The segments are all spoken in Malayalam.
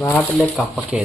നാട്ടിലെ കപ്പൊക്കെ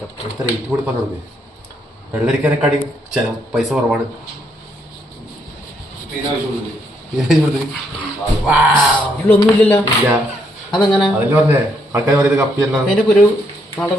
കപ്പ. ഇത്ര റേറ്റ് കൂടി പറഞ്ഞു കൊടുക്കേ. വെള്ളരിക്കാനെക്കാടി ചില പൈസ കുറവാണ്. ഇതിലൊന്നുമില്ലല്ലോ. ഇല്ല. അതെങ്ങനെ? അതല്ലേ പറഞ്ഞേ? ആൾക്കാർ പറയുന്നത് കപ്പിയല്ല അതിന്റെ കുരു നാളെ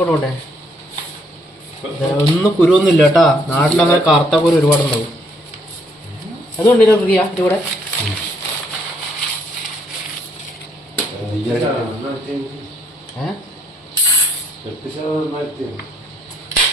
ഒന്നും കുരുവൊന്നുമില്ല കേട്ടാ. നാട്ടിലങ്ങനെ കറുത്ത കുരു ഒരുപാടുണ്ടാവും. അതുകൊണ്ടില്ല പ്രിയ ഇവിടെ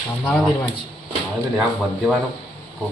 നന്നാവാൻ തീരുമാനിച്ചു ഞാൻ മദ്യപാനം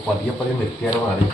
പതിയെ പതിയെ നിർത്തിയാലോ മാറി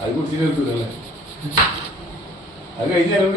അത് കുടിച്ചില്ലേ അത് കഴിഞ്ഞാലും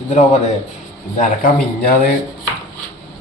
ഇന്നലെ പറഞ്ഞേ ഇന്ന് അനക്കാൻ മിഞ്ഞാന്ന്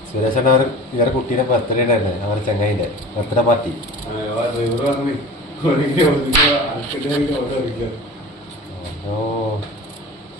സുരേഷന്റെ അവർ ഇവരെ കുട്ടീനെ ബർത്ത്ഡേ ഉണ്ടായിരുന്നേ അവരുടെ ചങ്ങായിന്റെ ബർത്ത്ഡേ പാർട്ടി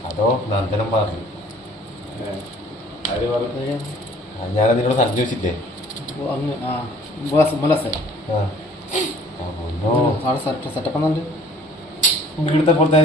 അതോ നന്ദനം പറഞ്ഞു. ഞാൻ പറഞ്ഞു? ആ, ഞാനത് നിന്നോട് സഞ്ജു വെച്ചില്ലേ ആ ബസ് മുലസ് ആ. ആ, ഒന്നോ അവിടെ സെറ്റ് സെറ്റപ്പ് എന്നുണ്ട് വീടത്തെ പോലത്തെ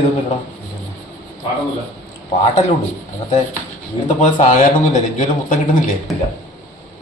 പാട്ടെല്ലാം ഉണ്ട് അങ്ങനത്തെ വീടത്തെ പോലെ സഹകരണമൊന്നുമില്ല ഒന്നുമില്ല നെഞ്ചുവിന്റെ മുത്തം കിട്ടുന്നില്ലേ? ഇല്ല.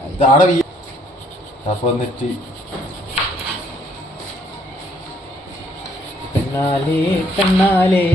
ഇതാണ് വീട് അപ്പൊ എന്നിട്ട് കണ്ണാലേ കണ്ണാലേ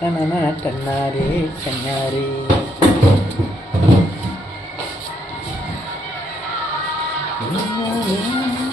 കണ്ണന കണ്ണാലേ കണ്ണാലേ കണ്ണാലേ.